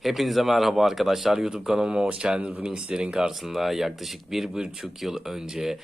Hepinize merhaba arkadaşlar. YouTube kanalıma hoş geldiniz. Bugün sizlerin karşısında yaklaşık bir buçuk yıl önce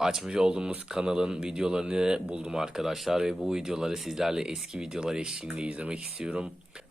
açmış olduğumuz kanalın videolarını buldum arkadaşlar. Ve bu videoları sizlerle eski videolar eşliğinde izlemek istiyorum.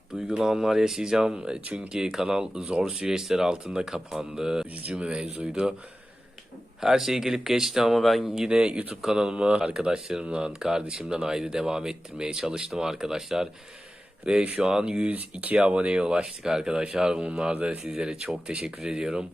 Duygulu anlar yaşayacağım. Çünkü kanal zor süreçler altında kapandı. Üzücü bir mevzuydu. Her şey gelip geçti ama ben yine YouTube kanalımı arkadaşlarımdan, kardeşimden ayrı devam ettirmeye çalıştım arkadaşlar. Ve şu an 102 aboneye ulaştık arkadaşlar. Bunlar da sizlere çok teşekkür ediyorum.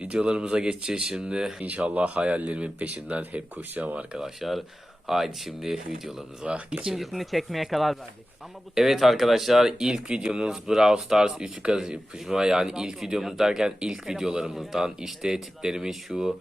Videolarımıza geçeceğiz şimdi. İnşallah hayallerimin peşinden hep koşacağım arkadaşlar. Haydi şimdi videolarımıza geçelim. İkincisini çekmeye karar verdik. Ama bu Evet arkadaşlar ilk videomuz Brawl Stars 3'ü kapışma yani ilk videomuz derken ilk videolarımızdan işte tiplerimi şu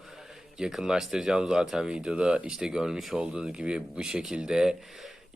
yakınlaştıracağım zaten videoda işte görmüş olduğunuz gibi bu şekilde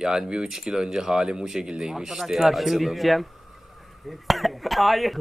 yani bir üç yıl önce halim bu şekildeymiş işte Arkadaşlar şimdi açalım. diyeceğim. Hayır.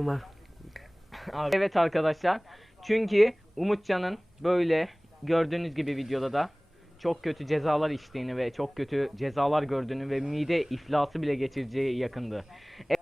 Evet arkadaşlar. Çünkü Umutcan'ın böyle gördüğünüz gibi videoda da çok kötü cezalar içtiğini ve çok kötü cezalar gördüğünü ve mide iflası bile geçireceği yakındı. E-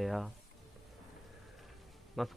ya. Nasıl?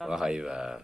Vay be.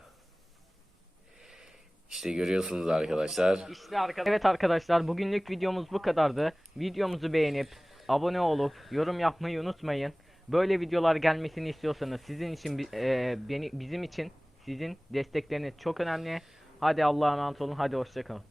İşte görüyorsunuz arkadaşlar. İşte arkadaşlar. Evet arkadaşlar bugünlük videomuz bu kadardı. Videomuzu beğenip abone olup yorum yapmayı unutmayın. Böyle videolar gelmesini istiyorsanız sizin için e, beni bizim için sizin destekleriniz çok önemli. Hadi Allah'a emanet olun. Hadi hoşçakalın.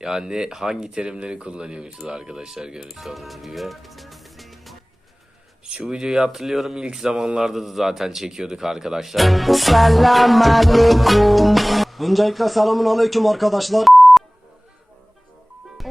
Yani hangi terimleri kullanıyormuşuz arkadaşlar görmüş olduğunuz gibi. Şu videoyu hatırlıyorum ilk zamanlarda da zaten çekiyorduk arkadaşlar. Öncelikle selamun aleyküm arkadaşlar.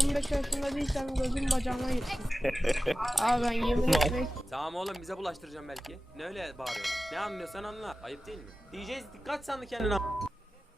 15 yaşında değilsem gözüm bacağıma gitsin. Abi ben yemin etmek Tamam oğlum bize bulaştıracağım belki. Ne öyle bağırıyorsun? Ne anlıyorsan anla. Ayıp değil mi? Diyeceğiz dikkat sandı kendine.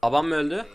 Babam mı öldü?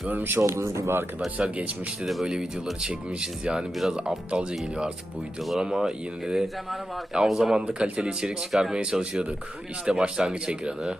Görmüş olduğunuz gibi arkadaşlar geçmişte de böyle videoları çekmişiz yani biraz aptalca geliyor artık bu videolar ama yine de ya o zaman da kaliteli içerik çıkarmaya çalışıyorduk. İşte başlangıç ekranı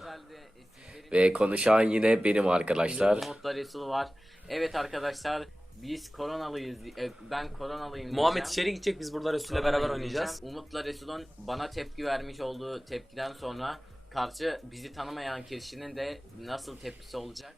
ve konuşan yine benim arkadaşlar. Umutlar Resul var. Evet arkadaşlar biz koronalıyız. e, Ben koronalıyım. Muhammed diyeceğim. içeri gidecek biz burada Resul'le beraber oynayacağız. diyeceğim. Umut'la Resul'un bana tepki vermiş olduğu tepkiden sonra karşı bizi tanımayan kişinin de nasıl tepkisi olacak?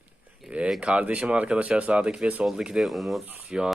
Ve kardeşim arkadaşlar sağdaki ve soldaki de Umut şu an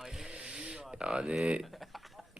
yani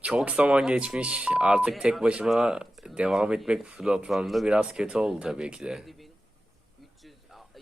çok zaman geçmiş artık tek başıma devam etmek bu platformda biraz kötü oldu tabii ki de.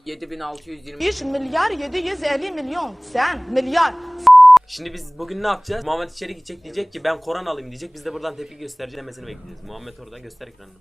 7620 100 milyar 750 milyon sen milyar Şimdi biz bugün ne yapacağız? Muhammed içeri gidecek diyecek ki ben koronalıyım diyecek. Biz de buradan tepki göstereceğiz demesini bekleyeceğiz. Muhammed orada göster ekranını.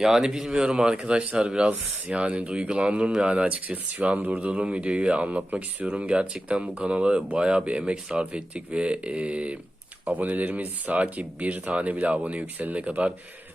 Yani bilmiyorum arkadaşlar biraz yani duygulandım yani açıkçası şu an durdurduğum videoyu anlatmak istiyorum. Gerçekten bu kanala bayağı bir emek sarf ettik ve e, abonelerimiz sanki bir tane bile abone yükselene kadar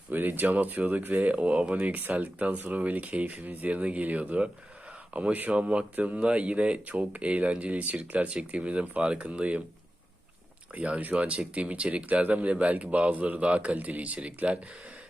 böyle can atıyorduk ve o abone yükseldikten sonra böyle keyfimiz yerine geliyordu. Ama şu an baktığımda yine çok eğlenceli içerikler çektiğimizin farkındayım. Yani şu an çektiğim içeriklerden bile belki bazıları daha kaliteli içerikler.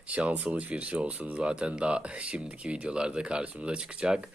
Şans alışverişi olsun zaten daha şimdiki videolarda karşımıza çıkacak.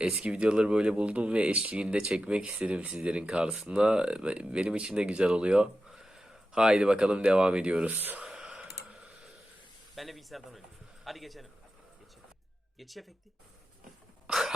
Eski videoları böyle buldum ve eşliğinde çekmek istedim sizlerin karşısında. Benim için de güzel oluyor. Haydi bakalım devam ediyoruz. Ben de bilgisayardan oynuyorum. Hadi geçelim. Geçelim. Geçiş efekti.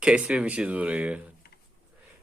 Kesmemişiz burayı.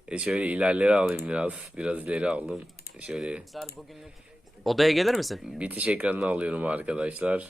E şöyle ilerleri alayım biraz. Biraz ileri aldım. Şöyle bugünlük Odaya gelir misin? bitiş ekranını alıyorum arkadaşlar.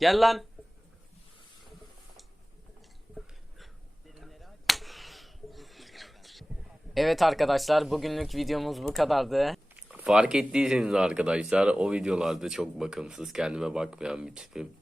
Gel lan. Evet arkadaşlar bugünlük videomuz bu kadardı. Fark ettiyseniz arkadaşlar o videolarda çok bakımsız kendime bakmayan bir tipim.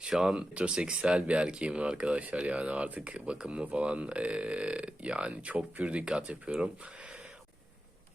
Şu an metroseksüel bir erkeğim arkadaşlar yani artık bakımı falan eee, yani çok pür dikkat yapıyorum.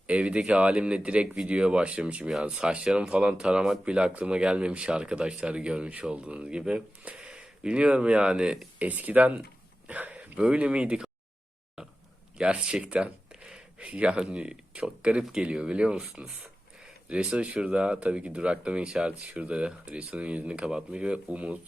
Evdeki halimle direkt videoya başlamışım yani saçlarım falan taramak bile aklıma gelmemiş arkadaşlar görmüş olduğunuz gibi. Bilmiyorum yani eskiden böyle miydik gerçekten yani çok garip geliyor biliyor musunuz? Resul şurada tabii ki duraklama işareti şurada. Resul'ün yüzünü kapatmış ve Umut.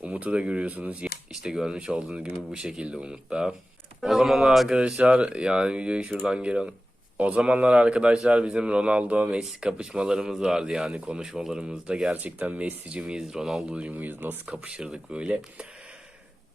Umut'u da görüyorsunuz. İşte görmüş olduğunuz gibi bu şekilde Umut da. O zamanlar arkadaşlar yani videoyu şuradan geri alın. O zamanlar arkadaşlar bizim Ronaldo Messi kapışmalarımız vardı yani konuşmalarımızda. Gerçekten Messi'ci miyiz, Ronaldo'cu muyuz, nasıl kapışırdık böyle.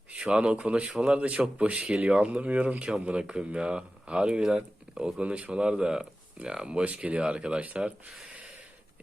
Şu an o konuşmalar da çok boş geliyor. Anlamıyorum ki amına koyayım ya. Harbiden o konuşmalar da yani boş geliyor arkadaşlar.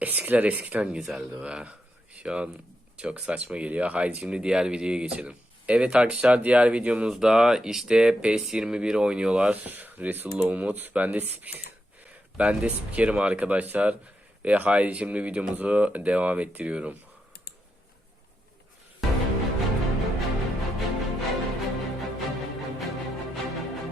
Eskiler eskiden güzeldi be. Şu an çok saçma geliyor. Haydi şimdi diğer videoya geçelim. Evet arkadaşlar diğer videomuzda işte PES 21 oynuyorlar. Resul'la Umut. Ben de ben de spikerim arkadaşlar. Ve haydi şimdi videomuzu devam ettiriyorum.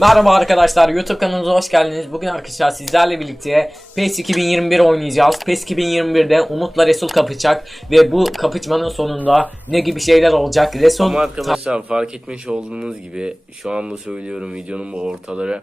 Merhaba arkadaşlar YouTube kanalımıza hoş geldiniz. Bugün arkadaşlar sizlerle birlikte PES 2021 oynayacağız. PES 2021'de Umut'la Resul kapışacak ve bu kapışmanın sonunda ne gibi şeyler olacak? Resul Ama arkadaşlar fark etmiş olduğunuz gibi şu anda söylüyorum videonun bu ortaları.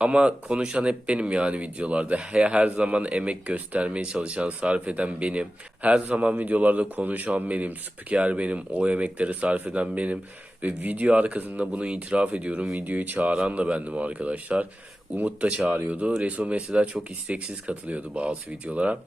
Ama konuşan hep benim yani videolarda. He, her zaman emek göstermeye çalışan, sarf eden benim. Her zaman videolarda konuşan benim, spiker benim, o emekleri sarf eden benim. Ve video arkasında bunu itiraf ediyorum. Videoyu çağıran da bendim arkadaşlar. Umut da çağırıyordu. Resul mesela çok isteksiz katılıyordu bazı videolara.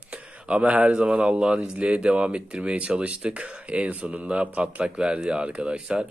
Ama her zaman Allah'ın izniyle devam ettirmeye çalıştık. En sonunda patlak verdi arkadaşlar.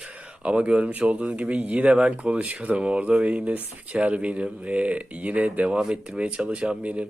Ama görmüş olduğunuz gibi yine ben konuşuyordum orada ve yine spiker benim ve yine devam ettirmeye çalışan benim.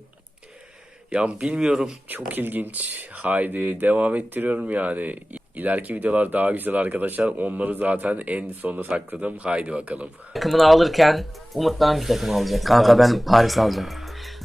Ya bilmiyorum çok ilginç. Haydi devam ettiriyorum yani. İleriki videolar daha güzel arkadaşlar. Onları zaten en sona sakladım. Haydi bakalım. takımını alırken Umut'la hangi takımı alacak? Kanka ben Paris alacağım.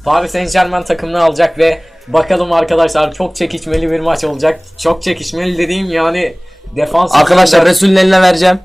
Paris Saint Germain takımını alacak ve bakalım arkadaşlar çok çekişmeli bir maç olacak. Çok çekişmeli dediğim yani defans Arkadaşlar Resul'ün eline vereceğim.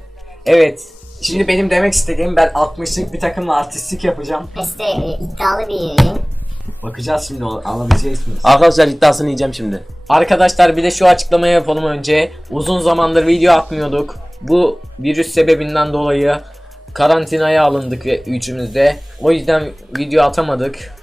Evet. Şimdi benim demek istediğim ben 60'lık bir takımla artistlik yapacağım. İşte e, iddialı bir yayın. Bakacağız şimdi al- alabileceğiz miyiz? Arkadaşlar iddiasını yiyeceğim şimdi. Arkadaşlar bir de şu açıklamayı yapalım önce. Uzun zamandır video atmıyorduk. Bu virüs sebebinden dolayı karantinaya alındık ve üçümüz de. O yüzden video atamadık.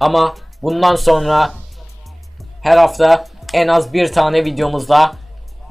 Ama bundan sonra her hafta en az bir tane videomuzla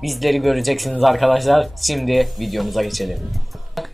bizleri göreceksiniz arkadaşlar. Şimdi videomuza geçelim.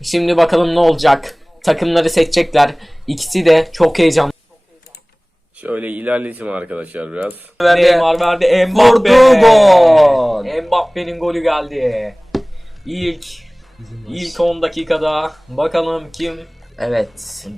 Şimdi bakalım ne olacak. Takımları seçecekler. İkisi de çok heyecanlı. Şöyle ilerletim arkadaşlar biraz. Neymar verdi Mbappe. Gol. Mbappe'nin golü geldi. İlk ilk 10 dakikada bakalım kim Evet.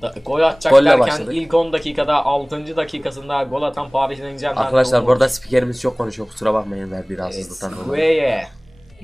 da, gol atacak Golle derken başladık. ilk 10 dakikada 6. dakikasında gol atan Paris Saint-Germain. Arkadaşlar burada spikerimiz çok konuşuyor kusura bakmayın ver bir rahatsızlıktan dolayı. Gueye.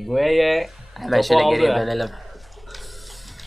Gueye. Hemen şöyle geriye dönelim.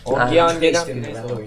Ogian gelen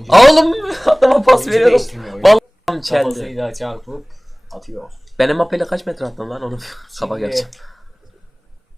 Oğlum adama pas veriyorum. Vallahi çeldi. Kafasıyla çarpıp atıyor. Benim Mbappé'yle kaç metre attın lan onu kaba Şimdi- gerçi.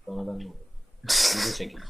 Bana ben Video çekin.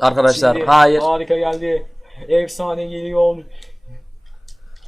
Arkadaşlar Şimdi hayır. Harika geldi. Efsane geliyor.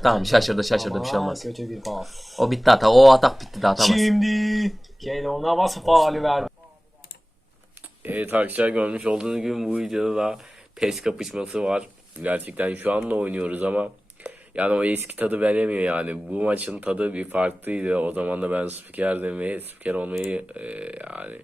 Tamam şaşırdı şaşırdı bir şey Ama olmaz. Kötü bir pas. O bitti hata. O atak bitti daha atamaz. Şimdi Kane ona bas faali verdi. Evet arkadaşlar görmüş olduğunuz gibi bu videoda da PES kapışması var. Gerçekten şu anda oynuyoruz ama yani o eski tadı veremiyor yani. Bu maçın tadı bir farklıydı. O zaman da ben spikerdim ve spiker olmayı e, yani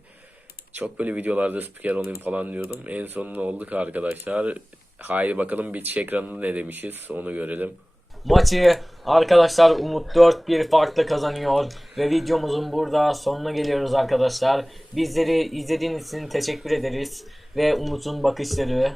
çok böyle videolarda spiker olayım falan diyordum. En sonunda olduk arkadaşlar. Haydi bakalım bir ekranında ne demişiz onu görelim. Maçı arkadaşlar Umut 4-1 farklı kazanıyor ve videomuzun burada sonuna geliyoruz arkadaşlar. Bizleri izlediğiniz için teşekkür ederiz ve Umut'un bakışları.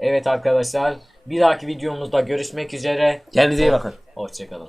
Evet arkadaşlar bir dahaki videomuzda görüşmek üzere. Kendinize iyi bakın. Hoşçakalın.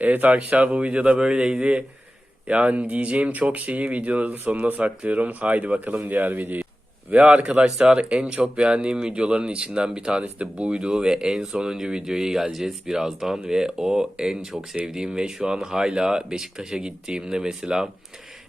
Evet arkadaşlar bu videoda böyleydi. Yani diyeceğim çok şeyi videonun sonuna saklıyorum. Haydi bakalım diğer videoyu. Ve arkadaşlar en çok beğendiğim videoların içinden bir tanesi de buydu ve en sonuncu videoya geleceğiz birazdan ve o en çok sevdiğim ve şu an hala Beşiktaş'a gittiğimde mesela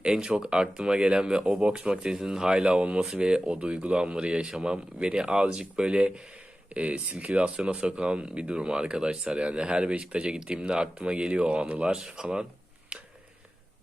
en çok aklıma gelen ve o box makinesinin hala olması ve o duygulanmaları yaşamam beni azıcık böyle e, sirkülasyona sokan bir durum arkadaşlar. Yani her Beşiktaş'a gittiğimde aklıma geliyor o anılar falan.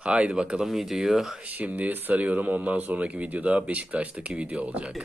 Haydi bakalım videoyu şimdi sarıyorum. Ondan sonraki videoda Beşiktaş'taki video olacak.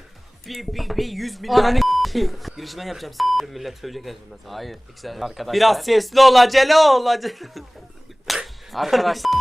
Bir, bir, bir 100 milyon girişmen yapacağım s**erim millet en sonunda sana. Hayır. Arkadaşlar. Biraz sesli ol acele ol acele. Arkadaşlar.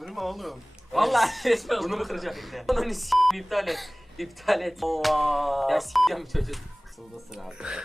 Vurma oğlum. Vallahi resmen bunu mu kıracak yine? Onun s*** iptal et. İptal et. Oha. Ya bu çocuğu. Solda sıra arkadaşlar.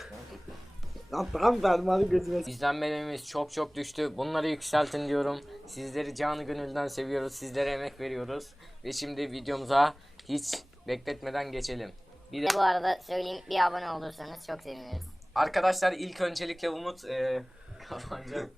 Lan tamam fermanı götüne İzlenmelerimiz çok çok düştü. Bunları yükseltin diyorum. Sizleri canı gönülden seviyoruz. Sizlere emek veriyoruz. Ve şimdi videomuza hiç bekletmeden geçelim. Bir de Bu arada söyleyeyim bir abone olursanız çok seviniriz. arkadaşlar ilk öncelikle Umut e, kapanacak.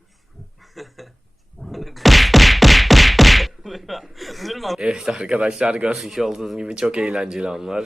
Durma. Evet arkadaşlar görmüş olduğunuz gibi çok eğlenceli anlar.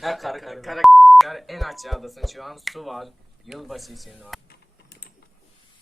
Ha karı karı. Kara en aşağıdasın şu an su var. Yılbaşı için.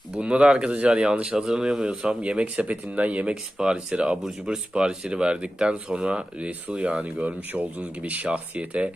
Bunda da arkadaşlar yanlış hatırlamıyorsam yemek sepetinden yemek siparişleri, abur cubur siparişleri verdikten sonra Resul yani görmüş olduğunuz gibi şahsiyete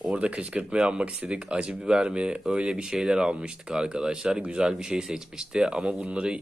orada kışkırtma yapmak istedik. Acı biber mi öyle bir şeyler almıştık arkadaşlar. Güzel bir şey seçmişti ama bunları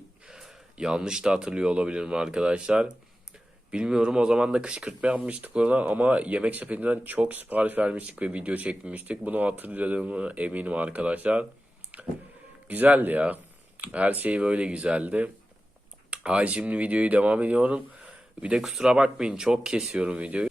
yanlış da hatırlıyor olabilirim arkadaşlar. Bilmiyorum o zaman da kışkırtma yapmıştık ona ama yemek sepetinden çok sipariş vermiştik ve video çekmiştik. Bunu hatırladığımı eminim arkadaşlar. Güzeldi ya. Her şey böyle güzeldi. Hacimli videoyu devam ediyorum. Bir de kusura bakmayın çok kesiyorum videoyu.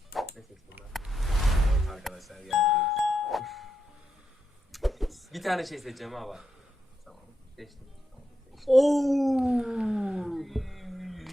Bir tane şey seçeceğim abi. Tamam.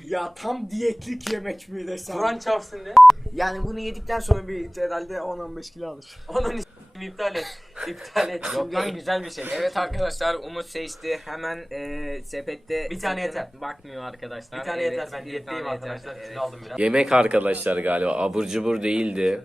Ya tam diyetlik yemek mi desem? Kur'an çarpsın ne? Yani bunu yedikten sonra bir herhalde 10-15 kilo alır. 10-15 bunu iptal et. İptal et. Yok lan güzel bir şey. Evet arkadaşlar Umut seçti. Hemen e, sepette Bir tane sepete yeter. Bakmıyor arkadaşlar. Bir tane Evet, yeter ben bir arkadaşlar. Evet. Aldım biraz. Yemek arkadaşlar galiba abur cubur değildi.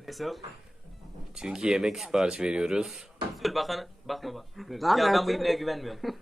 Çünkü yemek sipariş veriyoruz. Dur bakana bakma bak. Lan Ya ben bu ibneye güvenmiyorum.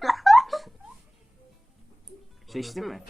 Seçtin mi?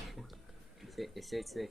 Se- seç seç.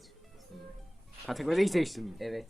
Kategoriyi seçtin mi? Evet.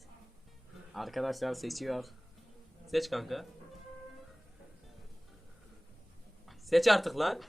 Arkadaşlar seçiyor. Seç kanka. Seç artık lan.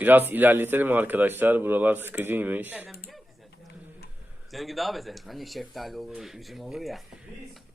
Biraz ilerletelim arkadaşlar. Buralar sıkıcıymış. Nereden biliyor musun sen? Seninki daha beter. Hani şeftali olur, üzüm olur ya.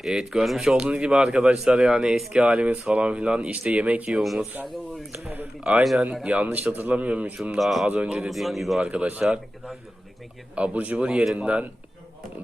Evet görmüş olduğunuz gibi arkadaşlar yani eski halimiz falan filan işte yemek yiyoruz. Şeftali olur, üzüm olur. bir Aynen şeftali- yanlış hatırlamıyormuşum daha az önce dediğim gibi arkadaşlar. Ekmekle daha güzel olur. Ekmek yiyebilir Abur cubur yerinden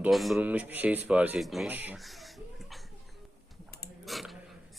dondurulmuş bir şey sipariş etmiş.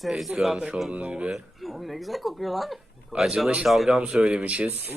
Evet Seçtim görmüş zaten olduğunuz kokuyor. gibi. Oğlum ne güzel kokuyor lan. Acılı şalgam söylemişiz.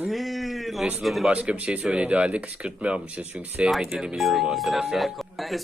Lan. Resul'un başka bir şey söylediği halde kışkırtma yapmışız çünkü sevmediğini biliyorum arkadaşlar.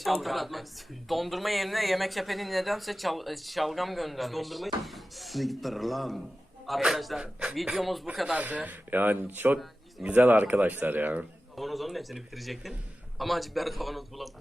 Şalgam atmak. Dondurma yerine yemek sepeti nedense çal- şalgam göndermiş. Dondurmayı Siktir lan. arkadaşlar Videomuz bu kadardı. Yani çok güzel arkadaşlar ya. kavanozun hepsini bitirecektin. Ama acı biber kavanoz bulamadık.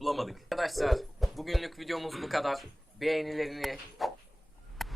Bulamadık. Arkadaşlar bugünlük videomuz bu kadar. Beğenilerini,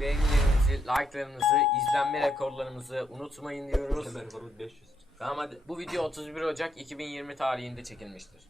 beğenilerinizi, like'larınızı, izlenme rekorlarımızı unutmayın diyoruz. Ömer Barut 500. Tamam hadi. Bu video 31 Ocak 2020 tarihinde çekilmiştir.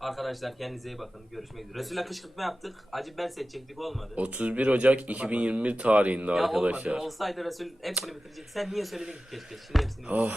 Arkadaşlar kendinize iyi bakın. Görüşmek üzere. Resul'e kışkırtma yaptık. Acı biber seçecektik olmadı. 31 Ocak 2021 tarihinde ya olmadı. arkadaşlar. Olsaydı Resul hepsini bitirecek. Sen niye söyledin ki keşke? Şimdi hepsini Of.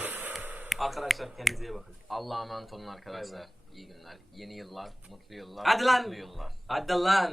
Arkadaşlar kendinize iyi bakın. Allah'a emanet olun arkadaşlar. İyi günler, yeni yıllar, mutlu yıllar. Hadi lan! Mutlu yıllar. Hadi lan.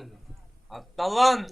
Hatta lan!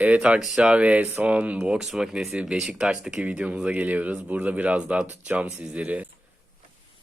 Evet arkadaşlar ve son boks makinesi Beşiktaş'taki videomuza geliyoruz. Burada biraz daha tutacağım sizleri.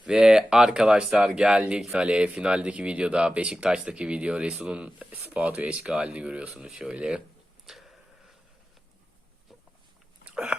Ve arkadaşlar geldik finale. Finaldeki videoda Beşiktaş'taki video Resul'un spatu eşkalini görüyorsunuz şöyle.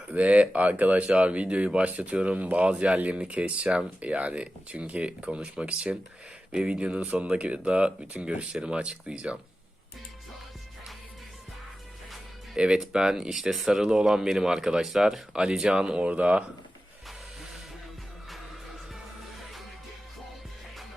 Ve arkadaşlar videoyu başlatıyorum. Bazı yerlerini keseceğim. Yani çünkü konuşmak için. Ve videonun sonundaki da bütün görüşlerimi açıklayacağım. Evet ben işte sarılı olan benim arkadaşlar. Alican orada.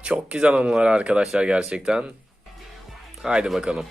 Çok güzel anılar arkadaşlar gerçekten. Haydi bakalım.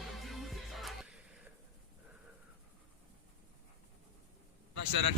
Arkadaşlar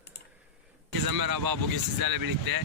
herkese merhaba. Bugün sizlerle birlikte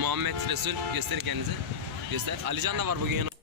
Muhammed Resul göster kendinizi. Göster. Alican da var bugün yanımda.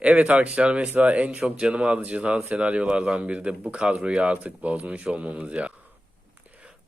Evet arkadaşlar mesela en çok canımı acıtan senaryolardan biri de bu kadroyu artık bozmuş olmamız ya.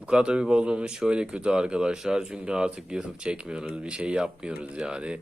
Bu kadroyu bozmamız şöyle kötü arkadaşlar çünkü artık YouTube çekmiyoruz bir şey yapmıyoruz yani.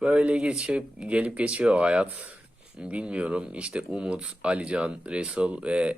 Böyle geçip gelip geçiyor hayat. Bilmiyorum işte Umut, Alican, Resul ve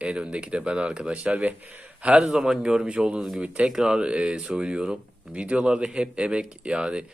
en öndeki de ben arkadaşlar ve her zaman görmüş olduğunuz gibi tekrar e, söylüyorum. videolarda hep emek yani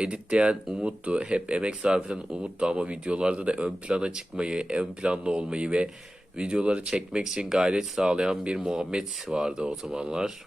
editleyen Umut'tu. Hep emek sarf eden Umut'tu ama videolarda da ön plana çıkmayı, ön planda olmayı ve videoları çekmek için gayret sağlayan bir Muhammed vardı o zamanlar.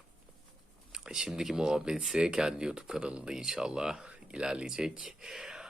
Şimdiki Muhammed ise kendi YouTube kanalında inşallah ilerleyecek.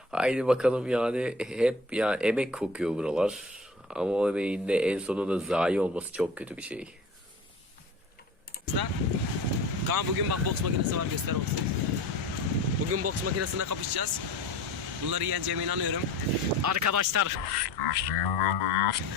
Haydi bakalım yani hep ya emek kokuyor buralar. Ama o emeğin de en sonunda zayi olması çok kötü bir şey. Kaan bugün bak boks makinesi var göster boxu. Bugün boks makinesinde kapışacağız. Bunları yeneceğime inanıyorum. Arkadaşlar.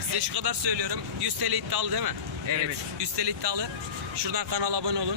Size şu kadar söylüyorum. 100 TL iddialı değil mi? Evet. 100 TL iddialı. Şuradan kanala abone olun.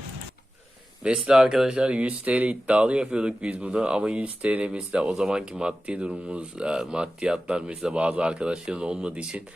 Mesela arkadaşlar 100 TL iddialı yapıyorduk biz bunu ama 100 TL mesela o zamanki maddi durumumuz, e, maddiyatlar mesela bazı arkadaşların olmadığı için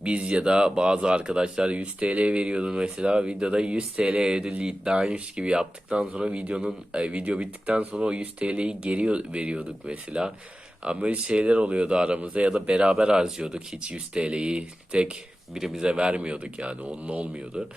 biz ya da bazı arkadaşlar 100 TL veriyordu mesela videoda 100 TL ödüllü iddiaymış gibi yaptıktan sonra videonun e, video bittikten sonra o 100 TL'yi geri veriyorduk mesela. Ama böyle şeyler oluyordu aramızda ya da beraber harcıyorduk hiç 100 TL'yi tek birimize vermiyorduk yani onun olmuyordu.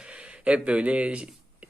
Hep böyle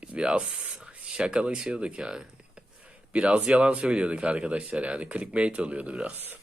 biraz şakalaşıyorduk yani. Biraz yalan söylüyorduk arkadaşlar yani clickbait oluyordu biraz.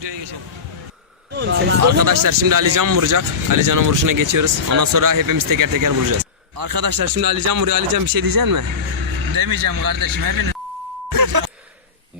Geçelim. Arkadaşlar şimdi Alican vuracak. Alican'ın vuruşuna geçiyoruz. Ondan sonra hepimiz teker teker vuracağız. Arkadaşlar şimdi Alican vuruyor. Alican bir şey diyecek mi? Demeyeceğim kardeşim hepiniz.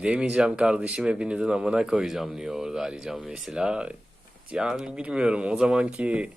Demeyeceğim kardeşim hepinizin amına koyacağım diyor orada Alican mesela. Yani bilmiyorum o zamanki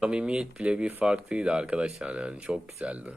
samimiyet bile bir farklıydı arkadaşlar yani çok güzeldi.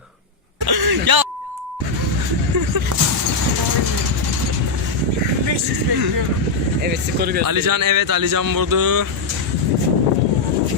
Evet skoru göster. Alican evet Alican vurdu.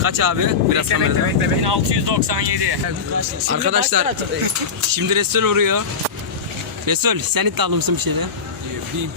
Kaç abi? Biraz kamerada. 1697. Arkadaşlar şimdi Resul vuruyor. Resul sen iddialı mısın bir şeyde?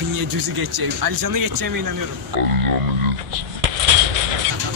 1700'ü geçeceğim. Alican'ı geçeceğime inanıyorum.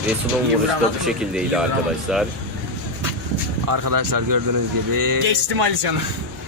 Resul'un vuruşu da bu şekildeydi arkadaşlar. Arkadaşlar gördüğünüz gibi Geçtim Alican'ı.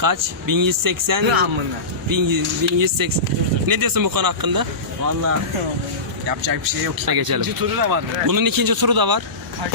Kaç? 1180 Ne amına? 1100 1180 Ne diyorsun bu konu hakkında? Valla. Yapacak bir şey yok. Geçelim. İkinci turu da var. Bunun ikinci turu da var.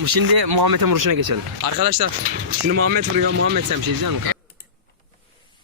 Şimdi Muhammed'in vuruşuna geçelim. Arkadaşlar şimdi Muhammed vuruyor. Muhammed sen bir şey diyecek misin?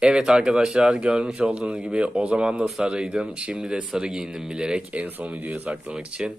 Evet arkadaşlar görmüş olduğunuz gibi o zaman da sarıydım. Şimdi de sarı giyindim bilerek en son videoyu saklamak için.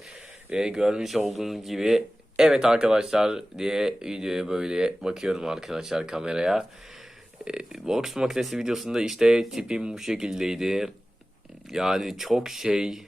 Ve görmüş olduğunuz gibi evet arkadaşlar diye videoya böyle bakıyorum arkadaşlar kameraya. Box makinesi videosunda işte tipim bu şekildeydi. Yani çok şey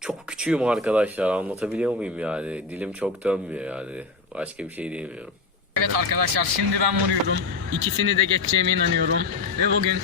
çok küçüğüm arkadaşlar anlatabiliyor muyum yani dilim çok dönmüyor yani başka bir şey diyemiyorum. Evet arkadaşlar şimdi ben vuruyorum. İkisini de geçeceğime inanıyorum. Ve bugün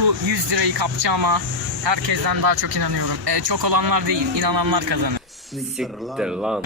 bu 100 lirayı kapacağıma herkesten daha çok inanıyorum. Ee, çok olanlar değil, inananlar kazanır. Siktir lan.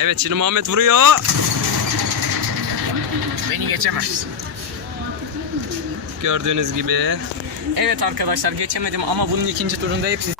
Evet şimdi Muhammed vuruyor. Beni geçemez. Gördüğünüz gibi. Evet arkadaşlar geçemedim ama bunun ikinci turunda hepsi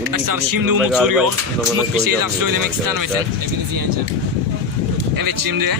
Arkadaşlar şimdi Umut galiba vuruyor. hiçbir zamana Umut bir şeyler söylemek ister misin? Hepinizi yeneceğim. Evet şimdi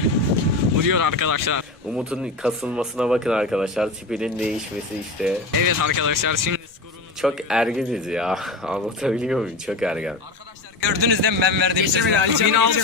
vuruyor arkadaşlar. Umut'un kasılmasına bakın arkadaşlar. Tipinin değişmesi işte. Evet arkadaşlar şimdi skorunu Çok ergeniz ya. Anlatabiliyor muyum? Çok ergen. Arkadaşlar gördünüz değil mi ben verdiğim Can'ı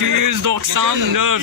1694.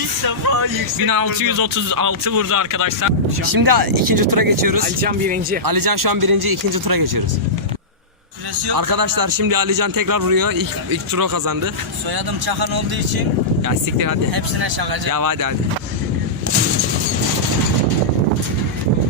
1636 vurdu arkadaşlar. Şimdi ikinci tura geçiyoruz. Alican birinci. Alican şu an birinci, ikinci tura geçiyoruz. Arkadaşlar şimdi Alican tekrar vuruyor. İlk, ilk turu o kazandı. Soyadım Çakan olduğu için Ya siktir hadi. hepsine şakacı. Ya hadi hadi.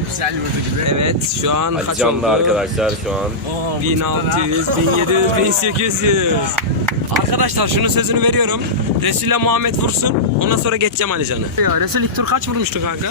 Güzel vurdu gibi. Evet şu an kaç Can oldu? da arkadaşlar şu an. Oo, 1600, 1700, 1800. Arkadaşlar şunun sözünü veriyorum. Resul ile Muhammed vursun. Ondan sonra geçeceğim Alican'ı. Ya Resul ilk tur kaç vurmuştu kanka?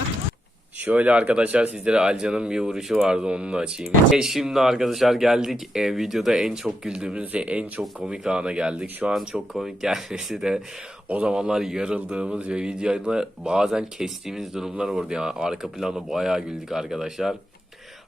Şöyle arkadaşlar sizlere Alcan'ın bir vuruşu vardı onu da açayım. E şimdi arkadaşlar geldik e, videoda en çok güldüğümüz ve en çok komik ana geldik. Şu an çok komik gelmesi de o zamanlar yarıldığımız ve videoda bazen kestiğimiz durumlar oldu ya. Arka planda bayağı güldük arkadaşlar.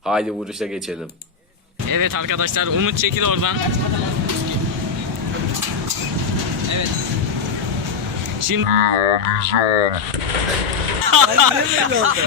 Haydi vuruşa geçelim. Evet arkadaşlar Umut çekil oradan. Şimdi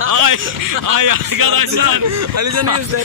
ay ay arkadaşlar. Alican'ı göster.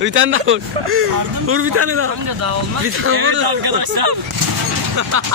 bir tane daha vur. Vur bir tane daha. daha olmaz. Bir tane vur. Evet arkadaşlar.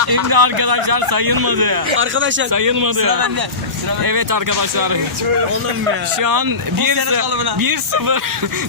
Şimdi arkadaşlar sayılmadı. Arkadaşlar Sayılmadı. sıra bende. Sıra bende. Evet arkadaşlar. Oğlum ya. Şu an 1 sene kalıbına. 1-0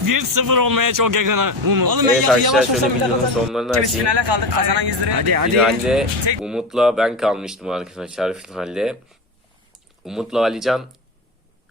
1-0 olmaya çok yakın. Umut. Oğlum ben Evet ya- arkadaşlar yavaş şöyle videonun sonlarına açayım. finale kaldık. Kazanan 100 lira. Hadi hadi. Finalde Tek- Umut'la ben kalmıştım arkadaşlar finalde. Umut'la Alican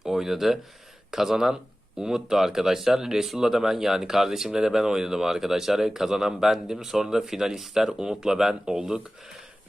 oynadı. Kazanan Umut'tu arkadaşlar. Resul'la da ben yani kardeşimle de ben oynadım arkadaşlar. Kazanan bendim. Sonra da finalistler Umut'la ben olduk.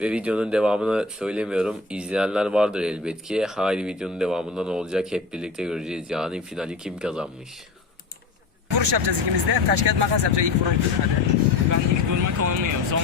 Ve videonun devamını söylemiyorum. İzleyenler vardır elbet ki. Haydi videonun devamında ne olacak hep birlikte göreceğiz. Yani finali kim kazanmış. Vuruş yapacağız ikimiz de. Taş kağıt makas yapacağız ilk vuruş. Hadi. Ben ilk durmak olmuyor. Son,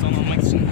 son olmak için.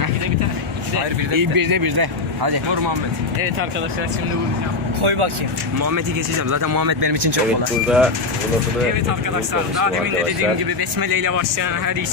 Belki de biter. İkide. Hayır, birde İyi, biter. birde birde. Hadi. Vur Muhammed. Evet arkadaşlar şimdi vuracağım. Koy bakayım. Muhammed'i geçeceğim. Zaten Muhammed benim için çok Evet kolay. burada bu lafını Evet arkadaşlar daha demin de dediğim arkadaşlar. gibi besmele ile başlayan her iş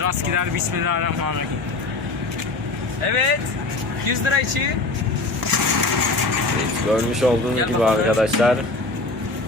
rast gider bismillahirrahmanirrahim. Evet. 100 lira içi. Görmüş olduğunuz Gel gibi bakalım. arkadaşlar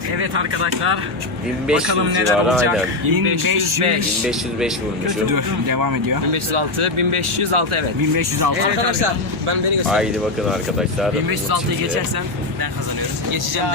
Evet arkadaşlar 1500 bakalım neler civarı olacak. aynen. 1505 1505 vurmuşum. Dur devam ediyor. 1506, 1506 evet. 1506 Arkadaşlar ben beni göster. Haydi bakın arkadaşlar. 1506'yı Umut şimdi. geçersem ben kazanıyorum. Geçeceğim de.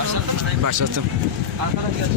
Başlattım. Başlattım. Arkadaşlar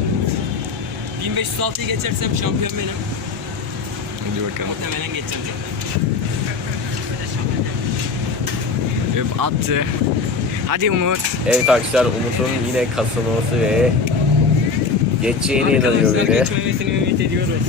1506'yı geçersem şampiyon benim. Hadi bakalım. Muhtemelen geçeceğim. Öp attı. Hadi Umut. Evet arkadaşlar Umut'un yine kasılması ve geçeceğine inanıyor Arkadaşlar beni. geçmemesini ümit ediyoruz.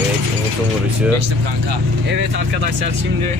Evet Umut'un vuruşu. Geçtim kanka. Evet arkadaşlar şimdi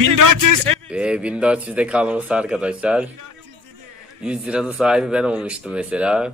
1400 Ve 1400'de kalması arkadaşlar. 100 liranın sahibi ben olmuştum mesela.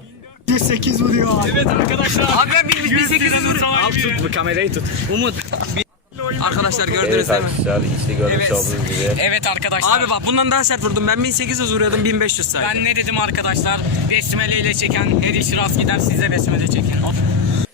108 vuruyor. Evet arkadaşlar. Abi ben 1800 vuruyorum. Al tut bu kamerayı tut. Umut. Arkadaşlar gördünüz Evet değil mi? arkadaşlar işte görmüş Evet. olduğunuz gibi. Evet arkadaşlar. Abi bak bundan daha sert vurdum. Ben 1800 vuruyordum 1500 saydım. Ben ne dedim arkadaşlar? Besmele ile çeken her iş rast gider siz de besmele çekin.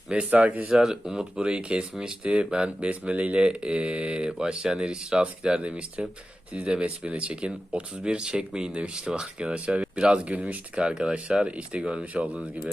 Mesela arkadaşlar Umut burayı kesmişti. Ben Besmele ile eee başlayan her iş rast gider demiştim. Siz de Besmele çekin. 31 çekmeyin demiştim arkadaşlar. Biraz gülmüştük arkadaşlar. İşte görmüş olduğunuz gibi.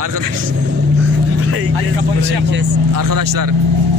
Arkadaş. Hadi kapanışı. Kes. Arkadaşlar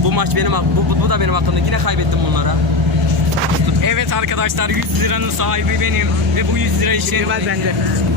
bu maç benim bu, bu, bu da benim hakkımda. Yine kaybettim bunlara. Evet arkadaşlar 100 liranın sahibi benim ve bu 100 lira için bende.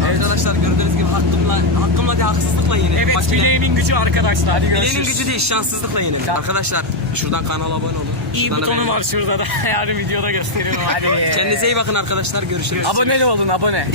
Arkadaşlar gördüğünüz gibi hakkımla hakkımla değil haksızlıkla yenildim. Evet bileğimin gücü arkadaşlar. Hadi Bileğinin gücü değil şanssızlıkla yenildim. Arkadaşlar şuradan kanala abone olun. İyi Şuradan da butonu var şurada da. Yarın videoda gösteririm. Hadi. Kendinize iyi bakın arkadaşlar. Görüşürüz. Abone olun abone.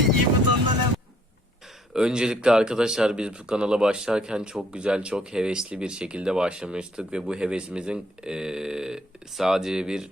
Öncelikle arkadaşlar biz bu kanala başlarken çok güzel, çok hevesli bir şekilde başlamıştık ve bu hevesimizin eee, sadece bir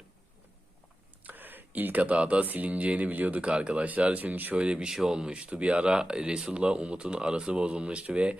ilk hatada silineceğini biliyorduk arkadaşlar. Çünkü şöyle bir şey olmuştu. Bir ara Resul'la Umut'un arası bozulmuştu ve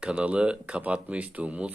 kanalı kapatmıştı Umut.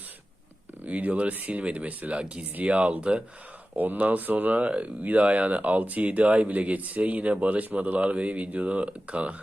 Videoları silmedi mesela, gizliye aldı. Ondan sonra bir daha yani 6-7 ay bile geçse yine barışmadılar ve videoda kan-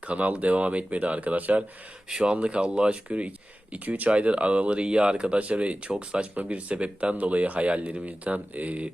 kanal devam etmedi arkadaşlar. Şu anlık Allah'a şükür 2-3 aydır araları iyi arkadaşlar ve çok saçma bir sebepten dolayı hayallerimizden e,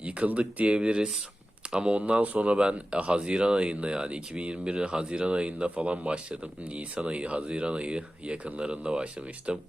yıkıldık diyebiliriz. Ama ondan sonra ben e, Haziran ayında yani 2021'in Haziran ayında falan başladım. Nisan ayı, Haziran ayı yakınlarında başlamıştım.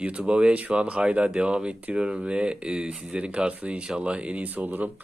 YouTube'a ve şu an hala devam ettiriyorum ve e, sizlerin karşısında inşallah en iyisi olurum.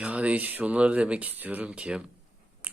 Yani şunları demek istiyorum ki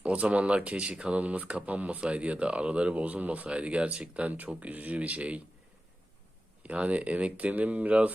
o zamanlar keşke kanalımız kapanmasaydı ya da araları bozulmasaydı gerçekten çok üzücü bir şey. Yani emeklerinin biraz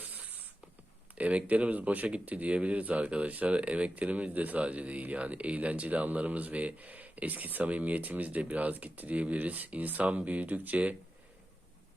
emeklerimiz boşa gitti diyebiliriz arkadaşlar. Emeklerimiz de sadece değil yani eğlenceli anlarımız ve eski samimiyetimiz de biraz gitti diyebiliriz. İnsan büyüdükçe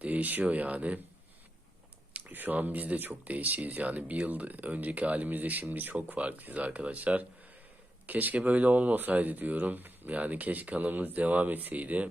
değişiyor yani. Şu an biz de çok değişiyiz yani bir yıl önceki halimizde şimdi çok farklıyız arkadaşlar. Keşke böyle olmasaydı diyorum. Yani keşke kanalımız devam etseydi.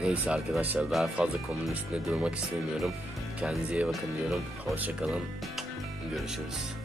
Neyse arkadaşlar daha fazla konunun üstünde durmak istemiyorum. Kendinize iyi bakın diyorum. Hoşçakalın. Görüşürüz.